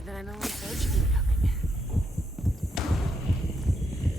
Adrenaline surge incoming.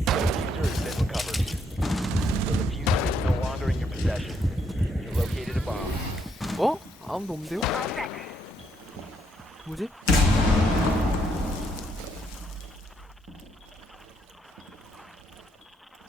Diffuser has been recovered. The diffuser is no longer in your possession. You located a bomb. 어? 아무도 없는데요? 뭐지?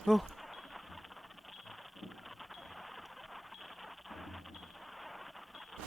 어?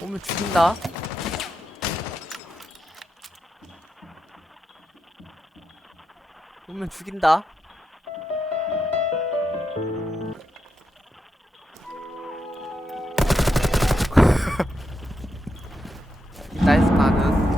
오면 죽인다. 오면 죽인다. 나이스 나는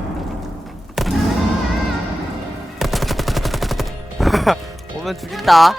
오면 죽인다.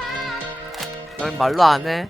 넌 말로 안 해.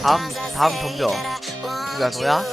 다음 다음 덤벼. 누가 너야?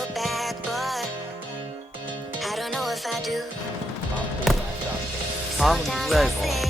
다음은 누구야 이거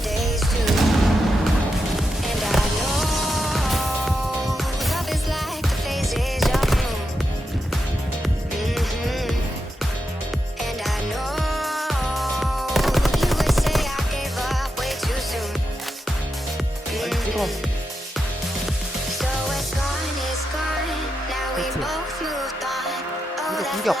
이거 공격. la.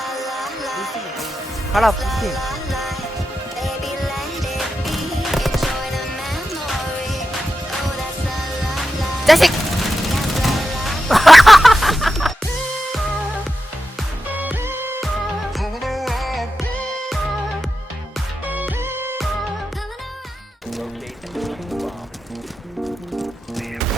가라 Baby, let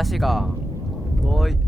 자식아 너, 이-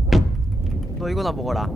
너 이거나 먹어라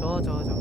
저 저 저.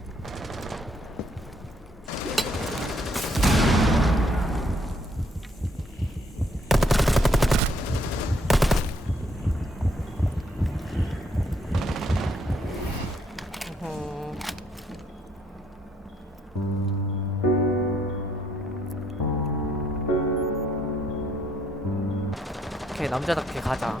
오케이 남자답게 가자. 어?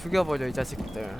죽여버려 이 자식들.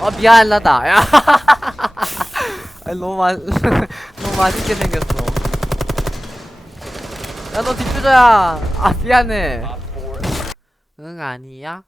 아 미안하다. 야 너무 맛 너무 맛있게 생겼어. 야 너 뒷주자야 아 미안해. Op 4응 아니야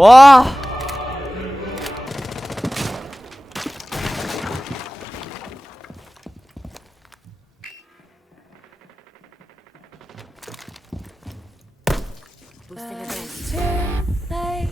와 Boosting adrenaline.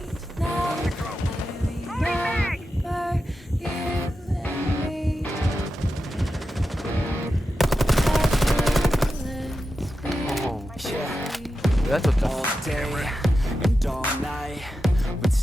어허 Yeah, 왜 졌다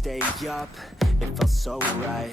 stay up, it felt so right.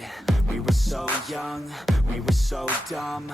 We were so young, we were so dumb.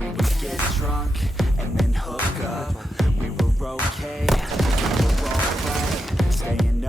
We would get drunk, and then hook up. We were okay, we were alright. Staying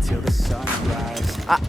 till the sunrise. Ah.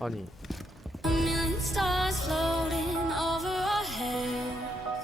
아니. stars floating over our heads.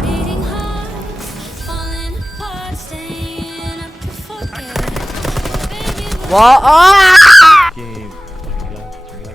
Beating hearts, falling apart, staying up to forget. Baby, we'll 와, 아! 게임 중이라 중이라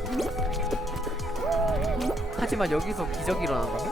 하지만 여기서 기적이 일어난다고?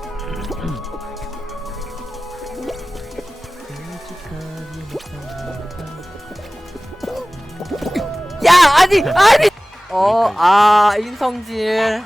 야, 아니, 아니! 어, 아, 인성질.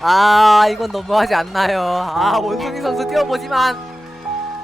아, 이건 너무하지 않나요? 아, 원숭이 선수 뛰어보지만.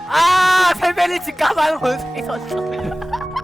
아, 패배를 직감하는 원숭이 선수.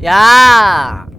The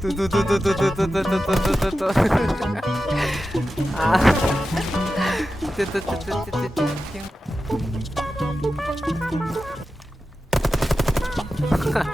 뚜두두두두두두두두두두두. 아. 뚜두두두두두두.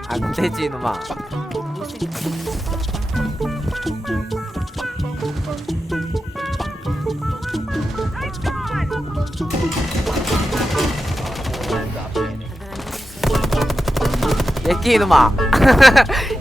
안 되지 이놈아. Stop standing. 예끼 이놈아.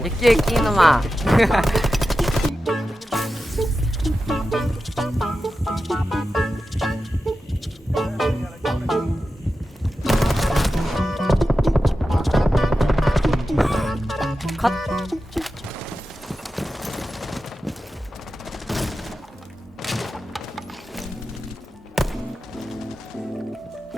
예끼 예끼 이놈아.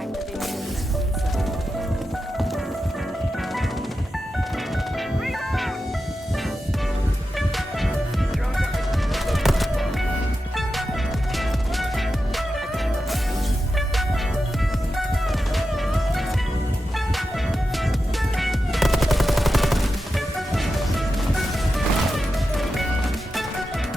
I'm the baby.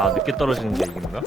아 늦게 떨어지는 게 거야?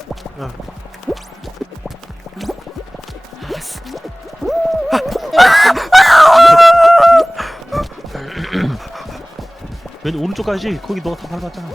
왼 오른쪽 가야지? 거기 너다 밟았잖아.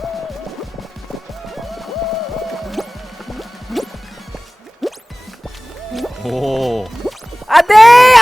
오. 안돼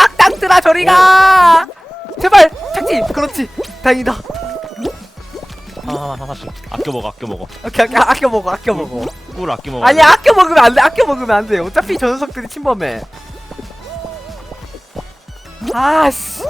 악당들아 저리가! 제발 착지! 그렇지. 다행이다 하나 하나 하나씩 아껴 먹어 아껴 먹어. 오케이 오케이. 아껴 먹어 아껴 먹어. 꿀 아껴 먹어. 아니 아껴 먹으면 안돼 아껴 먹으면 안돼 어차피 저 녀석들이 침범해. 아씨.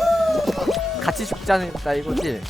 같이 죽자는 다 이거지?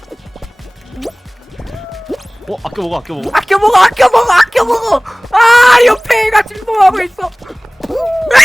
어 아껴 먹어 아껴 먹어. 아껴 먹어 아껴 먹어 아껴 먹어. 아 옆에 애가 침범하고 있어. 아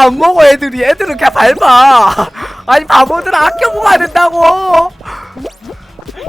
안 먹어 애들이. 애들은 그냥 밟아. 아니 바보들아 아껴 먹어야 된다고.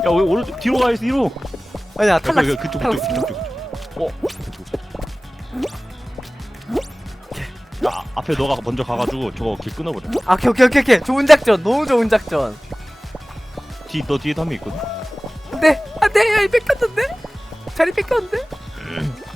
야왜 오른쪽 뒤로 가야지 뒤로? 아니야 야, 탈락 그, 그쪽 탈락 그쪽 그쪽 어? 야, 아, 앞에 너가 먼저 가가지고 저거 길 끊어버려. 아 오케이 오케이 오케이 오케이. 좋은 작전. 너무 좋은 작전. 뒤, 너 뒤에 한명 있거든. 안돼. 안돼. 야이 뺏겼는데? 자리 뺏겼는데